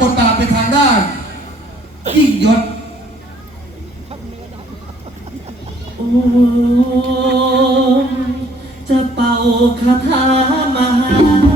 บทบาทไปทางด้าน ยิ่งยศโอ้จะเป่าคาถามหา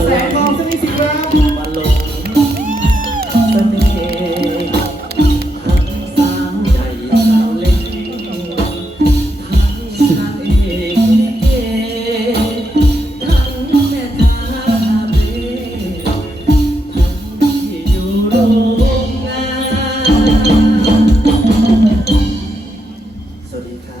สวัสดีครับ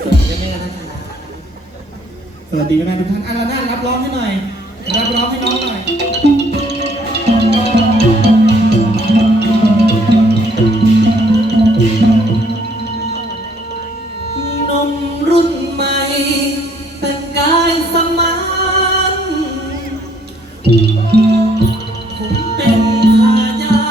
สวัสดีแม่นะคะสวัสดีแม่ทุกท่านอาราน่ารับร้องให้หน่อย รับร้องให้น้องหน่อย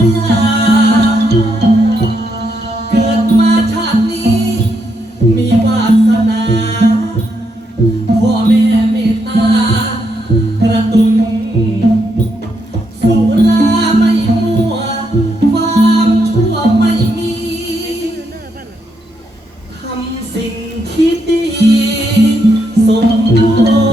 ท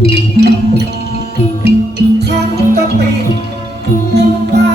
ทั้งกะปิน้ำปลา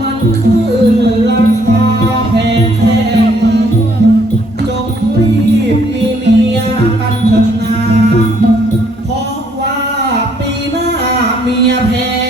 มันขึ้นราคาแพงแพงจงรีบมีเมียกันเถิดนาเพราะว่าปีหน้าเมียแพง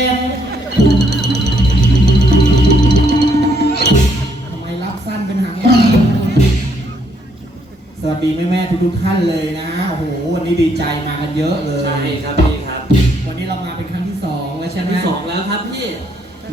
วัสดีแม่แม่ๆทุกๆท่านเลยนะโอ้โหวันนี้ดีใจมากันเยอะเลยใช่ครับพี่ครับ วันนี้เรามาเป็นครั้งที่สองแล้วชั้ใช่นไหมที่สองแล้วครับพี่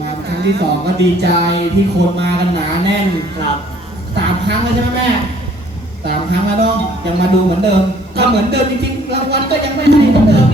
มาเป็นครั้งที่สองก็ดีใจที่คนมากันหนาแน่นครับสามครั้งแล้วใช่ไหมแม่สามครั้งแล้วเนาะยังมาดูเหมือนเดิมก็เหมือนเดิมจริงๆรางวัลก็ยังไม่ให้เหมือนเดิม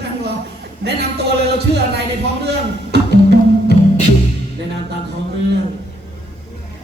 นั่งรอแนะนำตัวเลยเราชื่ออะไรในท้องเรื่อง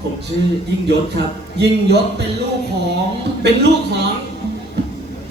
ผมชื่อยิ่งยศครับ ยิ่งยศเป็นลูกของเป็นลูกของ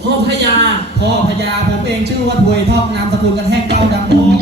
พ่อพญาพ่อพญาผมเองชื่อว่าถวยทองนามสกุลกระแทกเก้าดำทอง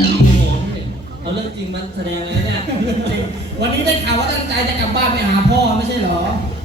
เอาเรื่องจริงมันแสดงเลยเนี่ยวันนี้ได้ข่าวว่าตั้งใจจะกลับบ้านไปหาพ่อไม่ใช่หรอ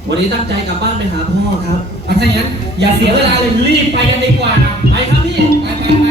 วันนี้ตั้งใจกลับบ้านไปหาพ่อครับถ้าอย่างนั้นอย่าเสียเวลาเลยรีบไปกันดีกว่า ไปครับพี่ ไปไปไป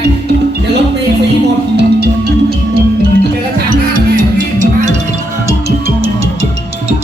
เดี๋ยวรถเมล์ฟรีหมด